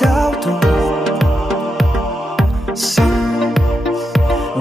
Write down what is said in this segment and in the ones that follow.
sam thao tu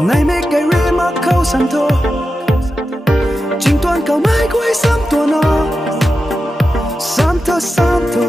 nay mấy cái rê mà khâu sam thô trình toàn cầu mai quay sam tua nó. Sam thơ sam thô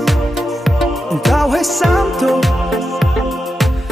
thao hay sam thô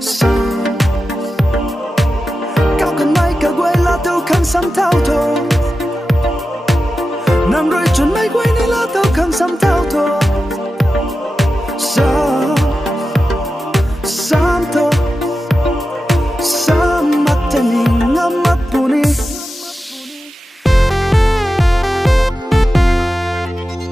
sam cao cần mai cả quay là đâu khăn sam thao thô nằm rồi chuẩn mai quay này là đâu khăn sam thao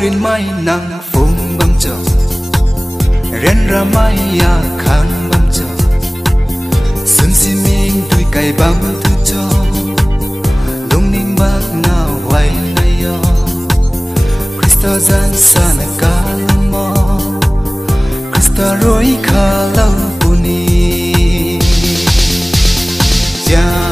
rin mai nang phung bam cho ren ra mai ya khan bam cho sun si ming tui cày bam thu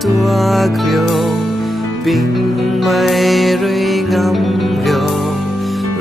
tua griều bình mây rơi ngắm riều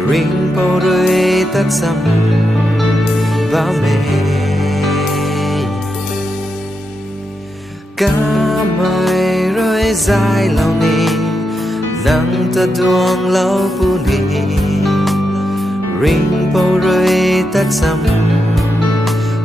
ring bao rơi tắt sầm và mê. Cá mây rơi dài lâu ni nắng ta đuông lâu bu ni ring bao rơi tắt sầm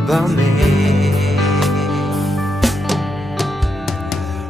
và mê. ra con rồi nắng ta bát lao rát là ghê can đi rồi can lao sini can lao rát là ghê ra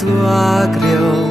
tua griều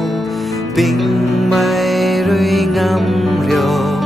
bình mai rơi ngắm riều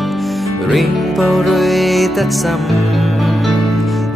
ring bao rơi tắt sầm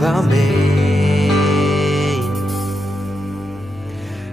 và mê.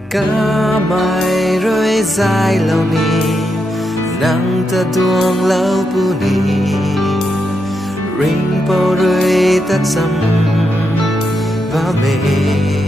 Cả mai rơi dài lâu ni nắng ta tuông lâu bu ni ring bao rơi tắt sầm và mê.